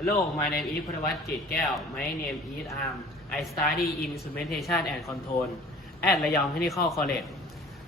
Hello, my name is พลวัตเกตแก้ว My name is Arm I study in instrumentation and control at ระยอง Technical College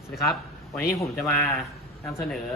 สวัสดีครับ วันนี้ผมจะมานำเสนอ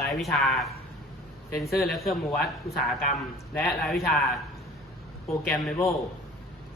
รายวิชาเซนเซอร์และเครื่องมือวัดอุตสาหกรรม และรายวิชา Programmable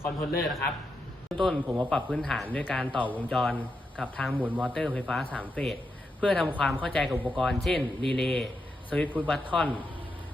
Controller นะครับเริ่มต้นผมมาปรับพื้นฐานด้วยการต่อวงจรกับทางหมุนมอเตอร์ไฟฟ้า 3 เฟส เพื่อทำความเข้าใจกับอุปกรณ์ เช่น รีเลย์สวิตช์พุทบัตทอน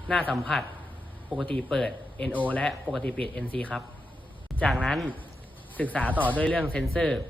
หน้าสัมผัส ปกติเปิด NO และปกติปิด NC ครับ จากนั้นศึกษาต่อด้วยเรื่องเซนเซอร์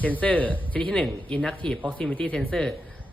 เซนเซอร์ชนิดที่ 1 Inductive Proximity Sensor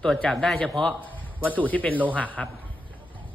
ตรวจจับได้เฉพาะวัตถุที่เป็นโลหะครับ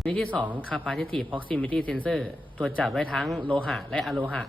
ชนิดที่ 2 Capacitive Proximity Sensor ตรวจจับได้ทั้งโลหะและอะโลหะ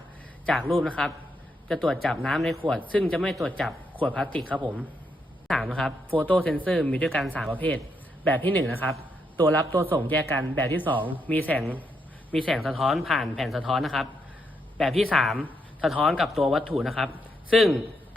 จากรูปนะครับ จะตรวจจับน้ำในขวด ซึ่งจะไม่ตรวจจับขวดพลาสติกครับผม3นะครับ Photo Sensor มีด้วยกัน 3 ประเภท แบบที่ 1 นะครับ ตัวรับตัวส่งแยกกัน แบบที่ 2 มีแสง มีแสงสะท้อนผ่านแผ่นสะท้อนนะครับ แบบที่ 3 สะท้อนกับตัววัตถุนะครับ ซึ่ง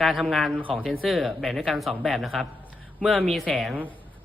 การทำงานของเซนเซอร์แบ่งด้วยกัน 2 แบบนะครับ เมื่อมีแสง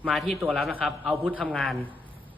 มาที่ตัวรับนะครับเอาพุททำงาน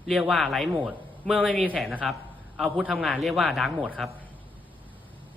เรียกว่าไลท์โหมด เมื่อไม่มีแสงนะครับเอาพุททำงานเรียกว่าดาร์กโหมดครับ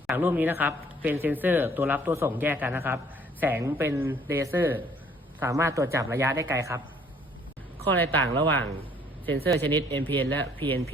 จากรูปนี้นะครับ เป็นเซนเซอร์ตัวรับตัวส่งแยกกันนะครับ แสงเป็นเลเซอร์ สามารถตรวจจับระยะได้ไกลครับ ข้อแตกต่างระหว่างเซนเซอร์ชนิด NPN และ PNP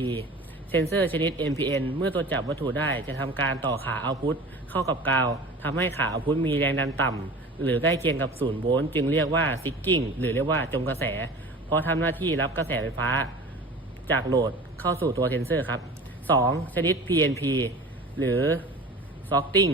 เซนเซอร์ชนิด NPN เมื่อตรวจับวัตถุได้จะทำการต่อขาเอาพุทเข้ากับกาวทำให้ขาเอาพุทมีแรงดันต่ำหรือใกล้เคียงกับศูนย์โวลต์จึงเรียกว่าซิกกิ้งหรือเรียกว่าจมกระแส เพราะทำหน้าที่รับกระแสไฟฟ้า จากโหลดเข้าสู่ตัวเซนเซอร์ครับ 2. ชนิด PNP หรือ Sorting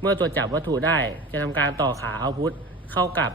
เมื่อตรวจับวัตถุได้จะทำการต่อขาเอาพุทเข้ากับ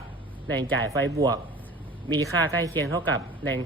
แรงจ่ายไฟบวก มีค่าใกล้เคียงเท่ากับแรง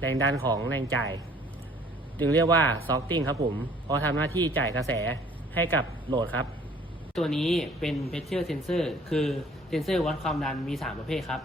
แรงดันของแรงจ่าย จึงเรียกว่า Sorting ครับผม เพราะทำหน้าที่จ่ายกระแสให้กับโหลดครับ ตัวนี้เป็น Pressure Sensor คือเซนเซอร์วัดความดันมี 3 ประเภทครับ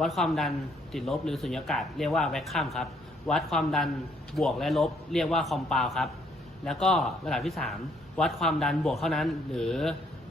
วัดความดันติดลบหรือสุญญากาศเรียกว่า Vacuum ครับ วัดความดันบวกและลบ เรียกว่า Compound ครับ แล้วก็ระดับที่ 3 วัดความดันบวกเท่านั้น หรือ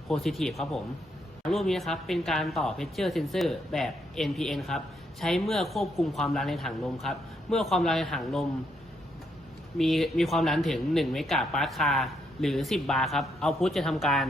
Positive ครับผมรูปนี้นะครับเป็นการต่อ pressure sensor แบบ NPN ครับ ใช้เมื่อควบคุมความดันในถังลมครับ เมื่อความดันในถังลม มีมีความดันถึง1เมกะปาสคาหรือ 10 บาร์ครับ เอาพุทจะทำการ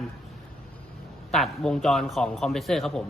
ตัดวงจรของคอมเพรสเซอร์ครับผม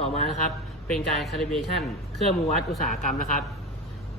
ต่อมานะครับ เป็นการ calibration เครื่องมือวัดอุตสาหกรรมนะครับ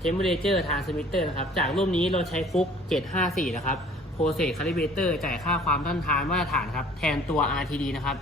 temperature transmitter นะครับ จากรูปนี้เราใช้ฟุก 754 นะครับ process calibrator จ่ายค่าความต้านทานมาตรฐานครับ แทนตัว RTD นะครับ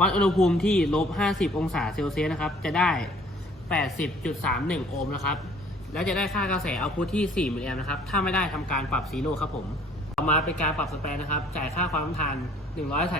วัดอุณหภูมิที่ลบ 50 องศาเซลเซียสนะครับ จะได้ 80.31 โอห์มนะครับ แล้วจะได้ค่ากระแสเอาพุทที่4มิลลิแอมป์นะครับ ถ้าไม่ได้ทำการปรับซีโร่ครับผม ต่อมาเป็นการปรับสแปนนะครับ จ่ายค่าความต้านทาน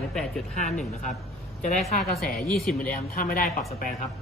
138.51 นะครับ จะได้ค่ากระแส 20มิลลิแอมป์ถ้าไม่ได้ปรับสแปนครับ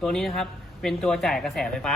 ตัวนี้นะครับ เป็นตัวจ่ายกระแสไฟฟ้า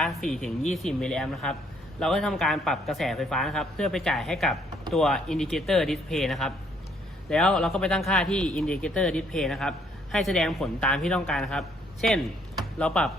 4-20มิลลิแอมป์นะครับ เราก็ทำการปรับกระแสไฟฟ้านะครับ เพื่อไปจ่ายให้กับตัวอินดิเคเตอร์ดิสเพย์นะครับ แล้วเราก็ไปตั้งค่าที่อินดิเคเตอร์ดิสเพย์นะครับ ให้แสดงผลตามที่ต้องการนะครับ เช่น เราปรับ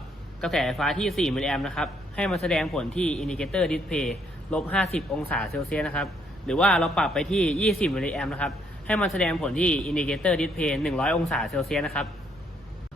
กระแสไฟฟ้าที่ 4มิลลิแอมป์นะครับ ให้มาแสดงผลที่อินดิเคเตอร์ดิสเพย์ลบ 50 องศาเซลเซียสนะครับ หรือว่าเราปรับไปที่ 20 มิลลิแอมนะครับ ให้มันแสดงผลที่อินดิเคเตอร์ดิสเพย์100 องศาเซลเซียสนะครับ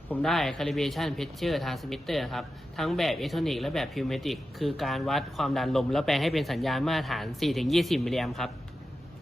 ผมได้ calibration pressure transmitter ครับ ทั้งแบบอิเล็กทรอนิกส์และแบบพิวเมติกคือการวัดความดันลม แล้วแปลงให้เป็นสัญญาณมาตรฐาน 4-20 มิลลิแอมครับ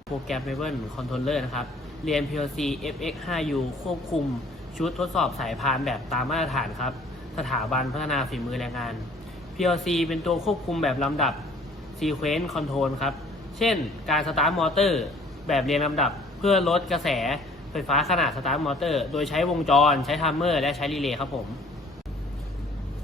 โปรแกรม Maven Controller นะครับ เรียน PLC FX5U ควบคุมชุดทดสอบสายพานแบบตามมาตรฐานครับ สถาบันพัฒนาฝีมือแรงงาน PLC เป็นตัวควบคุมแบบลำดับ Sequence Control ครับ เช่น การสตาร์ทมอเตอร์แบบเรียงลำดับ เพื่อลดกระแสไฟฟ้าขนาดสตาร์ทมอเตอร์ โดยใช้วงจร ใช้ทัมเมอร์ และใช้รีเลย์ครับผม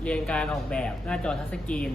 เรียนการออกแบบหน้าจอทัชสกรีน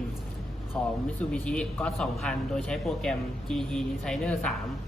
ของ Mitsubishi GOT 2000 โดยใช้โปรแกรม GT Designer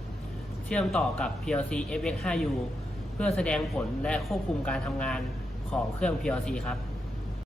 3 เชื่อมต่อกับ PLC FX5U เพื่อแสดงผลและควบคุมการทำงานของเครื่อง PLC ครับ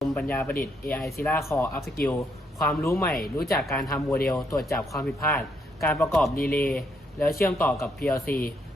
กรมปัญญาประดิษฐ์ AI Sila Core Upskill ความรู้ใหม่ รู้จักการทำโมเดล ตรวจจับความผิดพลาด การประกอบดีเลย์แล้วเชื่อมต่อกับ PLC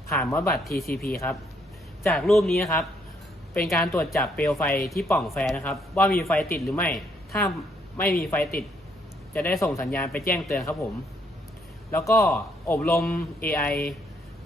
ผ่านมอดบัตร TCP ครับ จากรูปนี้นะครับ เป็นการตรวจจับเปลวไฟที่ป่องแฟร์นะครับ ว่ามีไฟติดหรือไม่ ถ้าไม่มีไฟติด จะได้ส่งสัญญาณไปแจ้งเตือนครับผม แล้วก็อบรม AI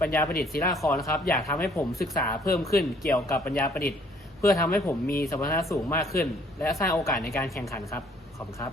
ปัญญาประดิษฐ์ศิลาคอนะครับ อยากทำให้ผมศึกษาเพิ่มขึ้นเกี่ยวกับปัญญาประดิษฐ์ เพื่อทำให้ผมมีสมรรถนะสูงมากขึ้น และสร้างโอกาสในการแข่งขันครับ ขอบคุณครับ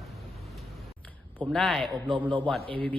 ผมได้อบรมโรบอท ABB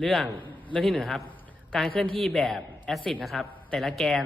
เรื่องเรื่องที่หนึ่งครับ การเคลื่อนที่แบบแอซิดนะครับ แต่ละแกน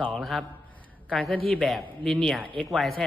สองนะครับ การเคลื่อนที่แบบ linear x y z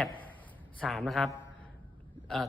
สามนะครับ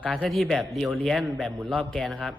การเคลื่อนที่แบบเรียวเลียนแบบหมุนรอบแกนนะครับ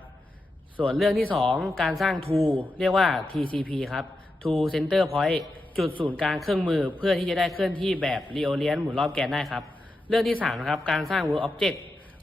ส่วนเรื่องที่ 2 การสร้าง tool เรียกว่า TCP ครับ tool center point จุดศูนย์กลางเครื่องมือเพื่อที่จะได้เคลื่อนที่แบบเรียวเลียนหมุนรอบแกนได้ครับ เรื่องที่3นะครับการสร้าง work object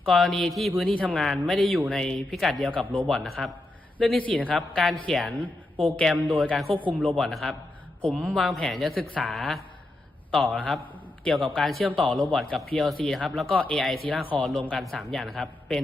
กรณีที่พื้นที่ทำงานไม่ได้อยู่ในพิกัดเดียวกับโรบอทนะครับ เรื่องที่4นะครับการเขียนโปรแกรมโดยการควบคุมโรบอทนะครับ ผมวางแผนจะศึกษาต่อนะครับ เกี่ยวกับการเชื่อมต่อโรบอทกับ PLC นะครับ แล้วก็ AI s e r a Core รวมกัน 3 อย่างนะครับ เป็น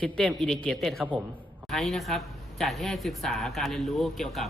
System Integrated ครับผมท้ายนี้นะครับ จากที่ให้ศึกษาการเรียนรู้เกี่ยวกับ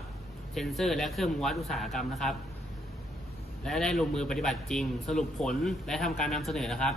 เซนเซอร์ และเครื่องมือวัดอุตสาหกรรมนะครับ และได้ลงมือปฏิบัติจริง สรุปผลและทำการนำเสนอนะครับ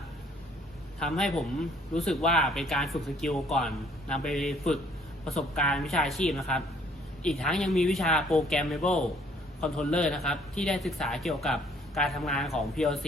ทำให้ผมรู้สึกว่าเป็นการฝึกสกิลก่อนนำไปฝึกประสบการณ์วิชาชีพนะครับ อีกทั้งยังมีวิชา Programmable Controller นะครับ ที่ได้ศึกษาเกี่ยวกับการทำงานของ PLC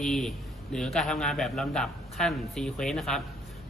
หรือการทำงานแบบลำดับขั้น Sequence นะครับ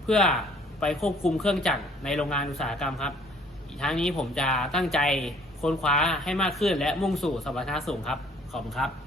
เพื่อไปควบคุมเครื่องจักรในโรงงานอุตสาหกรรมครับ อีกทั้งนี้ผมจะตั้งใจ ค้นคว้าให้มากขึ้นและมุ่งสู่สมรรถนะสูงครับ ขอบคุณครับ